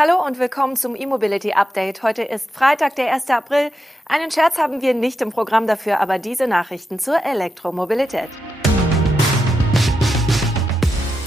Hallo und willkommen zum E-Mobility Update. Heute ist Freitag, der 1. April. Einen Scherz haben wir nicht im Programm dafür, aber diese Nachrichten zur Elektromobilität.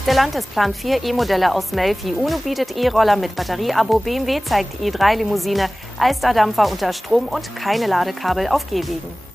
Stellantis plant vier E-Modelle aus Melfi. UNO bietet E-Roller mit Batterieabo. BMW zeigt E3-Limousine, Alster-Dampfer unter Strom und keine Ladekabel auf Gehwegen.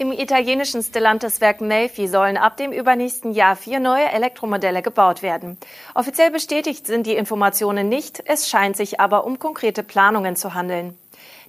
Im italienischen Stellantis-Werk Melfi sollen ab dem übernächsten Jahr vier neue Elektromodelle gebaut werden. Offiziell bestätigt sind die Informationen nicht, es scheint sich aber um konkrete Planungen zu handeln.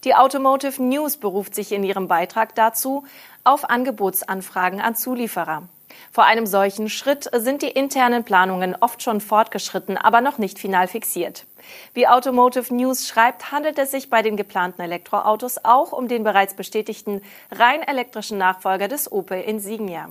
Die Automotive News beruft sich in ihrem Beitrag dazu auf Angebotsanfragen an Zulieferer. Vor einem solchen Schritt sind die internen Planungen oft schon fortgeschritten, aber noch nicht final fixiert. Wie Automotive News schreibt, handelt es sich bei den geplanten Elektroautos auch um den bereits bestätigten rein elektrischen Nachfolger des Opel Insignia.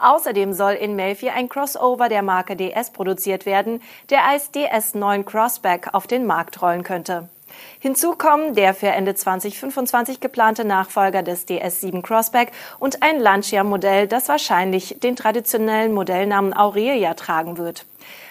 Außerdem soll in Melfi ein Crossover der Marke DS produziert werden, der als DS9 Crossback auf den Markt rollen könnte. Hinzu kommen der für Ende 2025 geplante Nachfolger des DS7 Crossback und ein Lancia-Modell, das wahrscheinlich den traditionellen Modellnamen Aurelia tragen wird.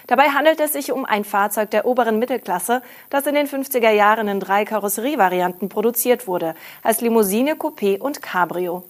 Dabei handelt es sich um ein Fahrzeug der oberen Mittelklasse, das in den 50er Jahren in drei Karosserievarianten produziert wurde, als Limousine, Coupé und Cabrio.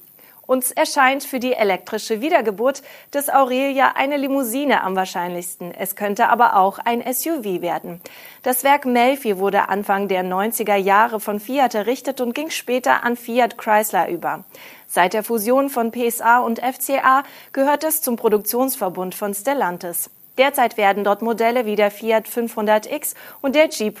Uns erscheint für die elektrische Wiedergeburt des Aurelia eine Limousine am wahrscheinlichsten. Es könnte aber auch ein SUV werden. Das Werk Melfi wurde Anfang der 90er Jahre von Fiat errichtet und ging später an Fiat Chrysler über. Seit der Fusion von PSA und FCA gehört es zum Produktionsverbund von Stellantis. Derzeit werden dort Modelle wie der Fiat 500X und der Jeep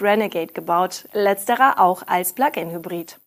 Renegade gebaut, letzterer auch als Plug-in-Hybrid.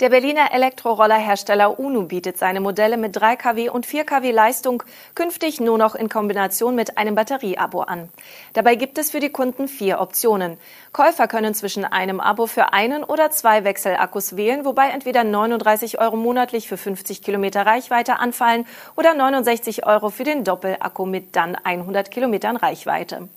Der Berliner Elektrorollerhersteller UNU bietet seine Modelle mit 3 kW und 4 kW Leistung künftig nur noch in Kombination mit einem Batterieabo an. Dabei gibt es für die Kunden vier Optionen. Käufer können zwischen einem Abo für einen oder zwei Wechselakkus wählen, wobei entweder 39 Euro monatlich für 50 Kilometer Reichweite anfallen oder 69 Euro für den Doppelakku mit dann 100 Kilometern Reichweite.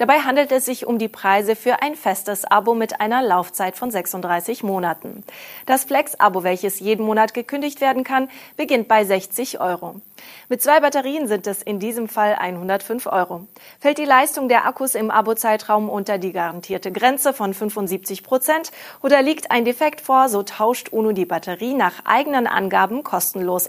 Dabei handelt es sich um die Preise für ein festes Abo mit einer Laufzeit von 36 Monaten. Das Flex-Abo, welches jeden Monat gekündigt werden kann, beginnt bei 60 Euro. Mit zwei Batterien sind es in diesem Fall 105 Euro. Fällt die Leistung der Akkus im Abo-Zeitraum unter die garantierte Grenze von 75 Prozent oder liegt ein Defekt vor, so tauscht UNO die Batterie nach eigenen Angaben kostenlos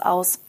aus.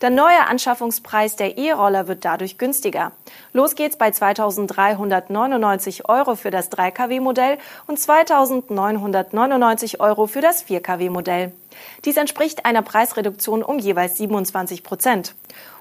Der neue Anschaffungspreis der E-Roller wird dadurch günstiger. Los geht's bei 2.399 Euro für das 3 kW-Modell und 2.999 Euro für das 4 kW-Modell. Dies entspricht einer Preisreduktion um jeweils 27 Prozent.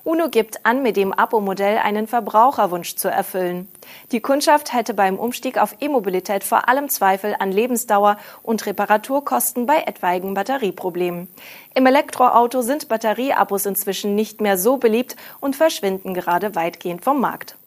UNO gibt an, mit dem Abo-Modell einen Verbraucherwunsch zu erfüllen. Die Kundschaft hätte beim Umstieg auf E-Mobilität vor allem Zweifel an Lebensdauer und Reparaturkosten bei etwaigen Batterieproblemen. Im Elektroauto sind Batterieabos inzwischen nicht mehr so beliebt und verschwinden gerade weitgehend vom Markt.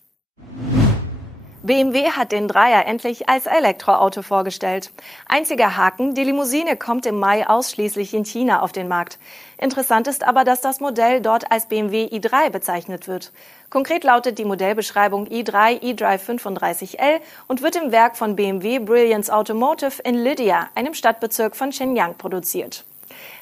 BMW hat den Dreier endlich als Elektroauto vorgestellt. Einziger Haken, die Limousine kommt im Mai ausschließlich in China auf den Markt. Interessant ist aber, dass das Modell dort als BMW i3 bezeichnet wird. Konkret lautet die Modellbeschreibung i3 eDrive 35L und wird im Werk von BMW Brilliance Automotive in Lydia, einem Stadtbezirk von Shenyang, produziert.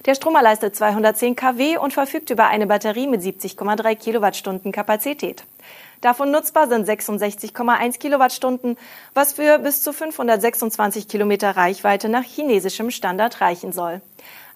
Der Stromer leistet 210 kW und verfügt über eine Batterie mit 70,3 Kilowattstunden Kapazität. Davon nutzbar sind 66,1 Kilowattstunden, was für bis zu 526 Kilometer Reichweite nach chinesischem Standard reichen soll.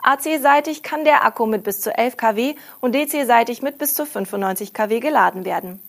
AC-seitig kann der Akku mit bis zu 11 kW und DC-seitig mit bis zu 95 kW geladen werden.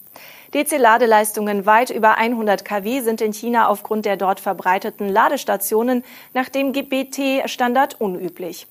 DC-Ladeleistungen weit über 100 kW sind in China aufgrund der dort verbreiteten Ladestationen nach dem GBT-Standard unüblich.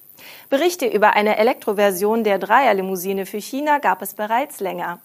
Berichte über eine Elektroversion der Dreierlimousine für China gab es bereits länger.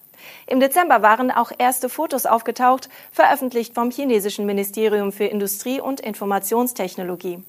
Im Dezember waren auch erste Fotos aufgetaucht, veröffentlicht vom chinesischen Ministerium für Industrie und Informationstechnologie.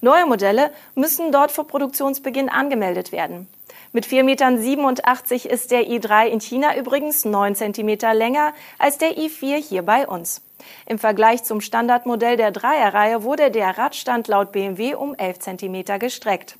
Neue Modelle müssen dort vor Produktionsbeginn angemeldet werden. Mit 4,87 Metern ist der i3 in China übrigens 9 Zentimeter länger als der i4 hier bei uns. Im Vergleich zum Standardmodell der Dreierreihe wurde der Radstand laut BMW um 11 Zentimeter gestreckt.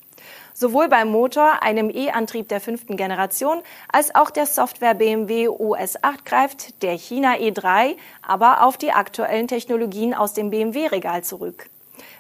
Sowohl beim Motor, einem E-Antrieb der fünften Generation, als auch der Software BMW OS 8 greift der China E3 aber auf die aktuellen Technologien aus dem BMW-Regal zurück.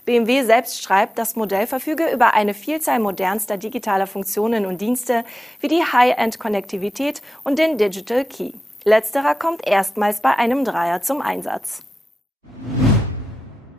BMW selbst schreibt, das Modell verfüge über eine Vielzahl modernster digitaler Funktionen und Dienste wie die High-End-Konnektivität und den Digital Key. Letzterer kommt erstmals bei einem Dreier zum Einsatz.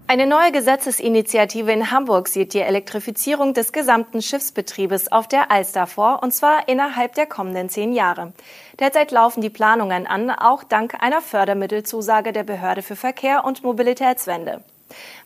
Eine neue Gesetzesinitiative in Hamburg sieht die Elektrifizierung des gesamten Schiffsbetriebes auf der Alster vor, und zwar innerhalb der kommenden zehn Jahre. Derzeit laufen die Planungen an, auch dank einer Fördermittelzusage der Behörde für Verkehr und Mobilitätswende.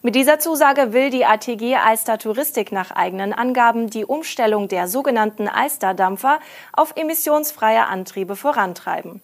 Mit dieser Zusage will die ATG Alster Touristik nach eigenen Angaben die Umstellung der sogenannten Alster-Dampfer auf emissionsfreie Antriebe vorantreiben.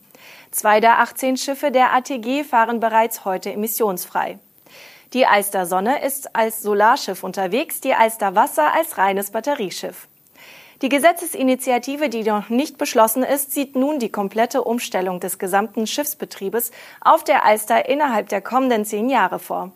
Zwei der 18 Schiffe der ATG fahren bereits heute emissionsfrei. Die Alster Sonne ist als Solarschiff unterwegs, die Alster Wasser als reines Batterieschiff. Die Gesetzesinitiative, die noch nicht beschlossen ist, sieht nun die komplette Umstellung des gesamten Schiffsbetriebes auf der Alster innerhalb der kommenden zehn Jahre vor.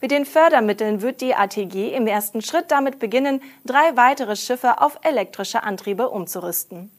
Mit den Fördermitteln wird die ATG im ersten Schritt damit beginnen, drei weitere Schiffe auf elektrische Antriebe umzurüsten.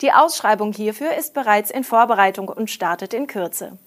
Die Ausschreibung hierfür ist bereits in Vorbereitung und startet in Kürze.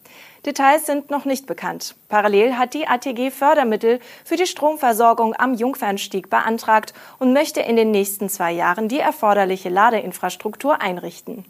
Details sind noch nicht bekannt. Parallel hat die ATG Fördermittel für die Stromversorgung am Jungfernstieg beantragt und möchte in den nächsten zwei Jahren die erforderliche Ladeinfrastruktur einrichten.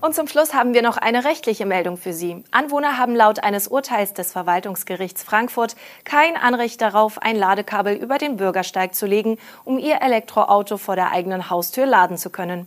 Und zum Schluss haben wir noch eine rechtliche Meldung für Sie. Anwohner haben laut eines Urteils des Verwaltungsgerichts Frankfurt kein Anrecht darauf, ein Ladekabel über den Bürgersteig zu legen, um ihr Elektroauto vor der eigenen Haustür laden zu können.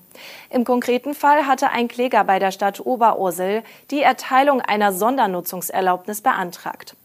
Im konkreten Fall hatte ein Kläger bei der Stadt Oberursel die Erteilung einer Sondernutzungserlaubnis beantragt.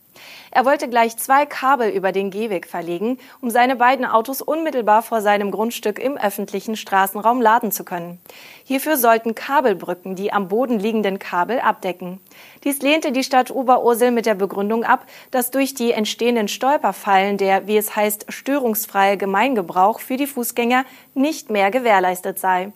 Er wollte gleich zwei Kabel über den Gehweg verlegen, um seine beiden Autos unmittelbar vor seinem Grundstück im öffentlichen Straßenraum laden zu können. Hierfür sollten Kabelbrücken die am Boden liegenden Kabel abdecken. Dies lehnte die Stadt Oberursel mit der Begründung ab, dass durch die entstehenden Stolperfallen der, wie es heißt, störungsfreie Gemeingebrauch für die Fußgänger nicht mehr gewährleistet sei.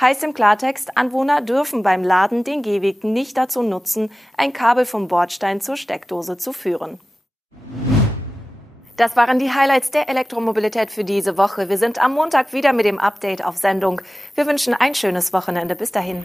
Heißt im Klartext, Anwohner dürfen beim Laden den Gehweg nicht dazu nutzen, ein Kabel vom Bordstein zur Steckdose zu führen. Das waren die Highlights der Elektromobilität für diese Woche. Wir sind am Montag wieder mit dem Update auf Sendung. Wir wünschen ein schönes Wochenende. Bis dahin.